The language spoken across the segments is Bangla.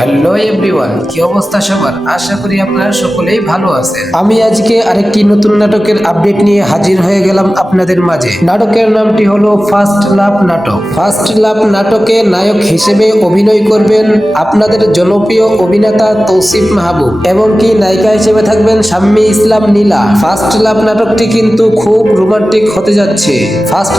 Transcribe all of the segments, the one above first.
হ্যালো এভরিওয়ান কি অবস্থা সবার? আশা করি আপনারা সকলেই ভালো আছেন। আমি আজকে আরেকটি নতুন নাটকের আপডেট নিয়ে হাজির হয়ে গেলাম আপনাদের মাঝে। নাটকের নামটি হলো ফার্স্ট লাভ নাটক ফার্স্ট লাভ নাটকে নায়ক হিসেবে অভিনয় করবেন আপনাদের জনপ্রিয় অভিনেতা তৌসিফ মাহবুব এবং কি নায়িকা হিসেবে থাকবেন শাম্মী ইসলাম নীলা। ফার্স্ট লাভ নাটকটি কিন্তু খুব রোমান্টিক হতে যাচ্ছে। ফার্স্ট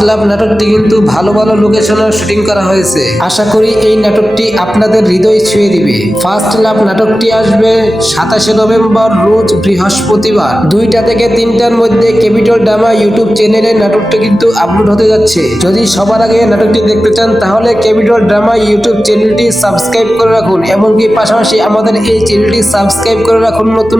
লাভ নাটকটি কিন্তু ভালো ভালো লোকেশনে শুটিং করা হয়েছে। আশা করি এই নাটকটি আপনাদের হৃদয় ছুঁয়ে দিবে। ফার্স্ট লাভ নাটকটি আসবে সাতাশে নভেম্বর, রোজ বৃহস্পতিবার। দুইটা থেকে তিনটার মধ্যে ক্যাপিটাল ড্রামা ইউটিউব চ্যানেলে নাটকটি কিন্তু আপলোড হতে যাচ্ছে। যদি সবার আগে নাটকটি দেখতে চান, তাহলে ক্যাপিটাল ড্রামা ইউটিউব চ্যানেলটি সাবস্ক্রাইব করে রাখুন। এমনকি পাশাপাশি আমাদের এই চ্যানেলটি সাবস্ক্রাইব করে রাখুন নতুন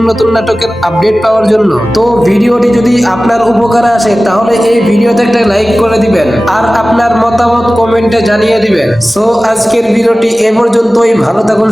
নতুন নাটকের আপডেট পাওয়ার জন্য। তো ভিডিওটি যদি আপনার উপকারে আসে, তাহলে এই ভিডিওতে একটা লাইক করে দিবেন আর আপনার মতামত কমেন্টে জানিয়ে দিবেন। সো আজকের ভিডিওটি এ পর্যন্তই। ভালো থাকুন